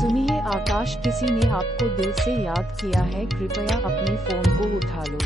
सुनिए, आकाश किसी ने आपको दिल से याद किया है, कृपया अपने फ़ोन को उठा लो।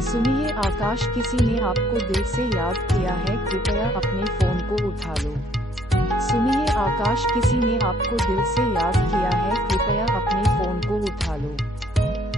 सुनिए, आकाश किसी ने आपको दिल से याद किया है, कृपया अपने फ़ोन को उठा लो। सुनिए, आकाश किसी ने आपको दिल से याद किया है, कृपया अपने फ़ोन को उठा लो।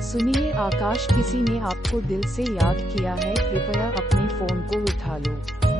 सुनिए, आकाश किसी ने आपको दिल से याद किया है, कृपया अपने फ़ोन को उठा लो।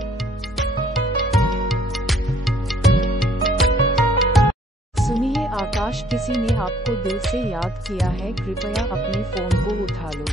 आकाश किसी ने आपको दिल से याद किया है, कृपया अपने फ़ोन को उठा लो।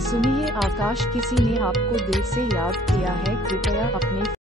सुनिए, आकाश किसी ने आपको दिल से याद किया है, कृपया